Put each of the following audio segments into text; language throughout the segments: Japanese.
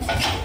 you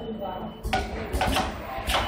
같습니다.